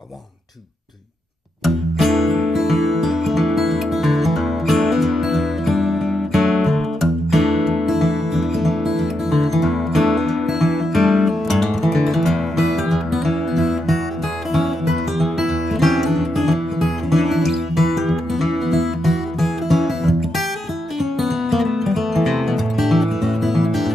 A one, two, three.